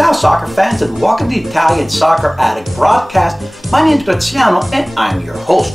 Ciao soccer fans and welcome to the Italian Soccer Addict broadcast. My name is Graziano and I'm your host.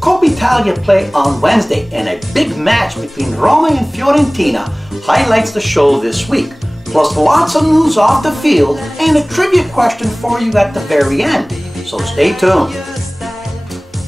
Coppa Italia play on Wednesday and a big match between Roma and Fiorentina highlights the show this week. Plus lots of news off the field and a trivia question for you at the very end. So stay tuned.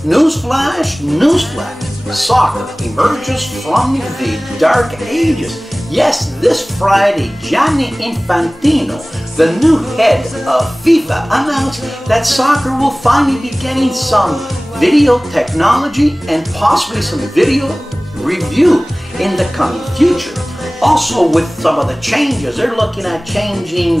Newsflash, newsflash. Soccer emerges from the dark ages. Yes, this Friday, Gianni Infantino, the new head of FIFA, announced that soccer will finally be getting some video technology and possibly some video review in the coming future. Also with some of the changes, they're looking at changing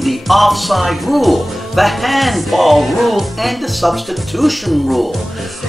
the offside rule, the handball rule, and the substitution rule.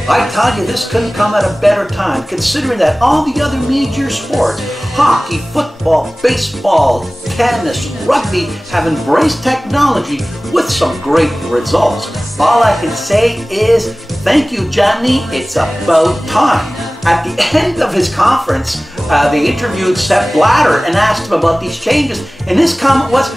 I tell you, this couldn't come at a better time considering that all the other major sports, hockey, football, baseball, tennis, rugby, have embraced technology with some great results. All I can say is, thank you, Johnny, it's about time. At the end of his conference, uh, they interviewed Sepp Blatter and asked him about these changes, and his comment was,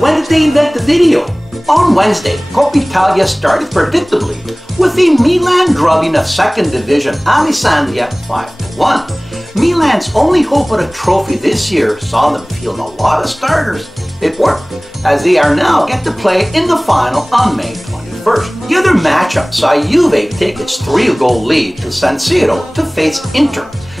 when did they invent the video? On Wednesday, Coppa Italia started predictably with the Milan drubbing of second division Alessandria 5-1. Milan's only hope at a trophy this year saw them field a lot of starters. It worked, as they are now get to play in the final on May 21st. The other matchup saw Juve take its three-goal lead to San Siro to face Inter.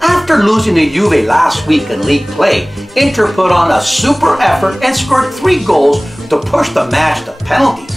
After losing to Juve last week in league play, Inter put on a super effort and scored three goals to push the match to penalties.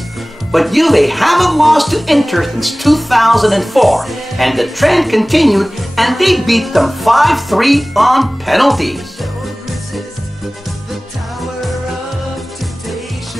But Juve haven't lost to Inter since 2004, and the trend continued and they beat them 5-3 on penalties.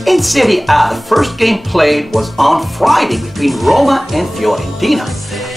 In Serie A, the first game played was on Friday between Roma and Fiorentina.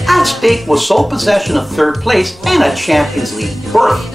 At stake was sole possession of third place and a Champions League berth.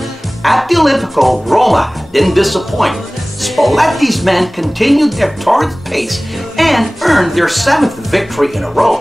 At the Olimpico, Roma didn't disappoint. Spalletti's men continued their torrid pace and earned their seventh victory in a row.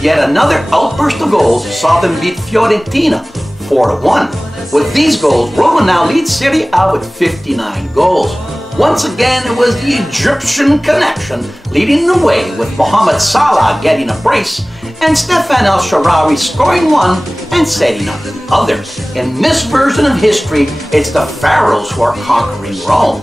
Yet another outburst of goals saw them beat Fiorentina 4-1. With these goals, Roma now leads Serie A with 59 goals. Once again, it was the Egyptian connection leading the way with Mohamed Salah getting a brace and Stephan El Shaarawy scoring one and setting up the other. In this version of history, it's the Pharaohs who are conquering Rome.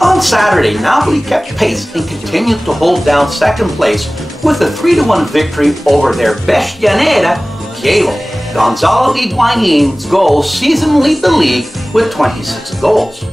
On Saturday, Napoli kept pace and continued to hold down second place with a 3-1 victory over their Bestianera, Chievo. Gonzalo Higuain's goal lead the league with 26 goals.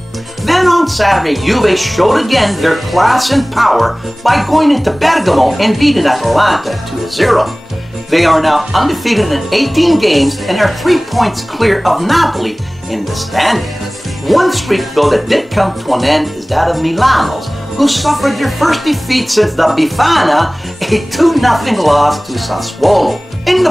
Then on Saturday, Juve showed again their class and power by going into Bergamo and beating Atalanta 2-0. They are now undefeated in 18 games and are three points clear of Napoli in the standings. One streak though that did come to an end is that of Milano's, who suffered their first defeat since the Befana, a 2-0 loss to Sassuolo. In the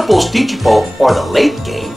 posticipo, or the late game,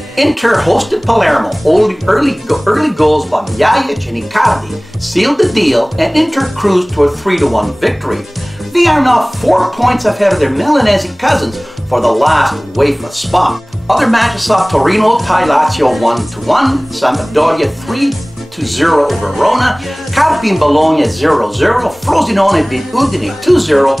Inter hosted Palermo. Early, early, early goals by Ljajic and Icardi sealed the deal and Inter cruised to a 3-1 victory. They are now four points ahead of their Milanese cousins for the last UEFA spot. Other matches saw Torino tie Lazio 1-1, Sampdoria 3-0 over Verona, Carpi and Bologna 0-0, Frosinone beat Udine 2-0,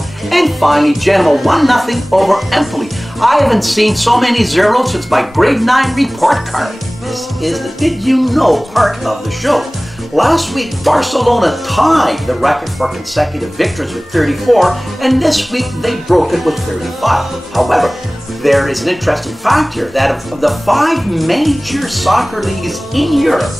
and finally Genoa 1-0 over Empoli. I haven't seen so many zeros since my grade 9 report card. This is the Did You Know part of the show. Last week, Barcelona tied the record for consecutive victories with 34, and this week they broke it with 35. However, there is an interesting fact here that of the five major soccer leagues in Europe,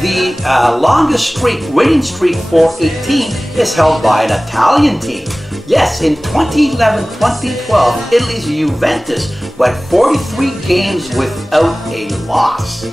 the uh, longest streak, winning streak for a team is held by an Italian team. Yes, in 2011-2012, Italy's Juventus went 43 games without a loss.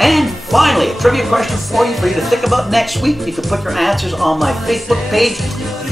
And finally, a trivia question for you for you to think about next week. You can put your answers on my Facebook page.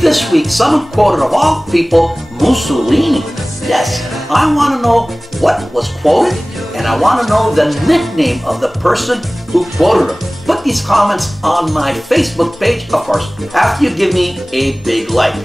This week, someone quoted of all people Mussolini. Yes, I want to know what was quoted, and I want to know the nickname of the person who quoted him. Put these comments on my Facebook page, of course, after you give me a big like.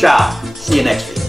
Ciao. See you next week.